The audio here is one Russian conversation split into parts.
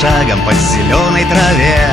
шагом по зеленой траве.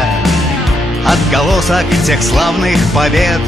Отголосок тех славных побед.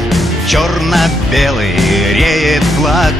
Черно-белый реет флаг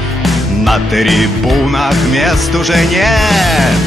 На трибунах мест уже нет.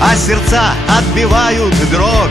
А сердца отбивают дробь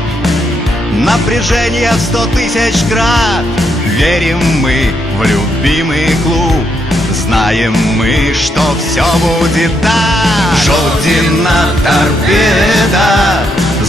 Напряжение в сто тысяч крат Верим мы в любимый клуб. Знаем мы, что все будет так. Жодина торпеда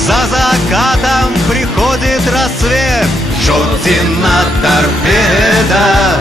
За закатом приходит рассвет. Жодина торпеда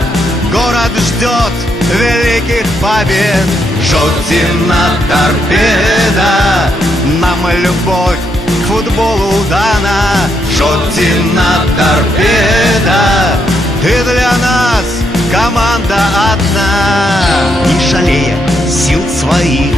Город ждет великих побед. Жодина торпеда Нам любовь к футболу дана. Жодина торпеда Ты для нас команда одна. Не жалея сил своих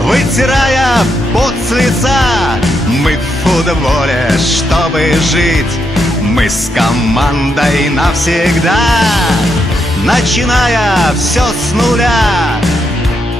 Вытирая пот с лица в футболе, чтобы жить. Мы с командой навсегда Начиная все с нуля.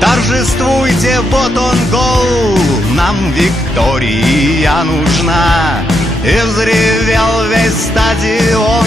Торжествуйте, вот он гол Нам Виктория нужна. И взревел весь стадион.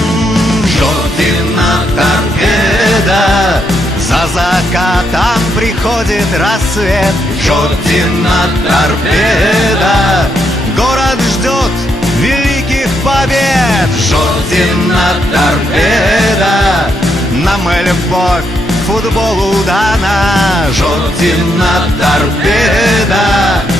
Жодина торпеда За закатом приходит рассвет. Жодина торпеда Город ждет великих побед. Жодина торпеда Нам любовь к футболу дана. Жодина торпеда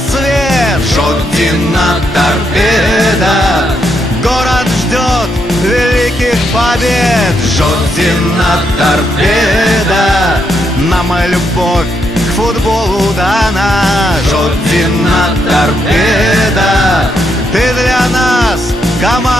рассвет Шокина торпеда Город ждет великих побед. Шокина торпеда На мою любовь к футболу дана. Шокина торпеда Ты для нас команда.